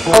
แล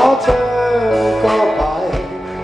้วเธอก็ไป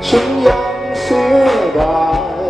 ฉันยังเสียดาย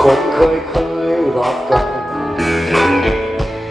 คนเคยเคย รักกัน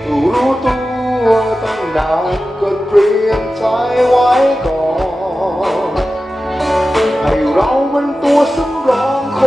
รู้ตัวตั้งนานก็เตรียมใจไว้ก่อน ให้เราเป็นตัวสำรองค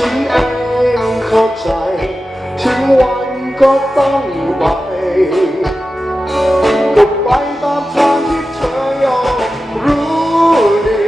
ฉันเองเข้าใจ ถึงวันก็ต้องไป ก็ไปตามทางที่เธอยอมรู้ดี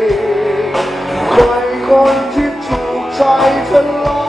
ใครคนที่ถูกใจเธอหลา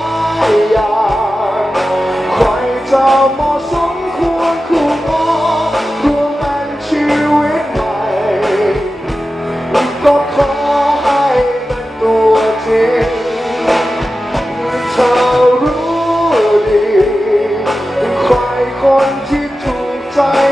ยอย่าง ใครจะเหมาะสมควรคู่มอง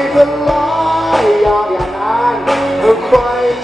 ใจเธอหลายอยากอย่างนั้นใคร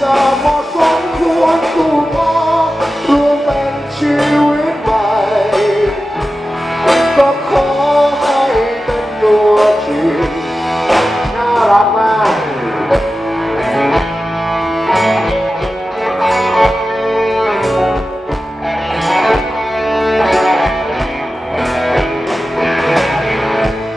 จะเหมาะสมควรคู่มองรวมเป็นชีวิตใหม่ก็ขอให้เป็นตัวจริง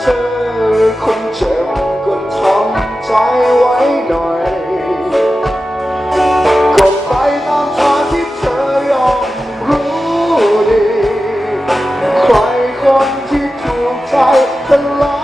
เธอคนเจ็บก็ทำใจไว้หน่อยก็ไปตามทางที่เธอยอมรู้ดี ใครคนที่ถูกใจตลอด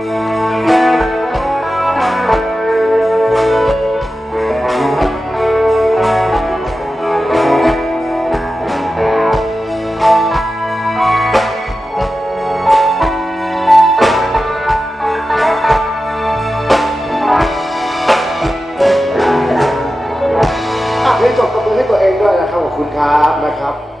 ครับนะครับ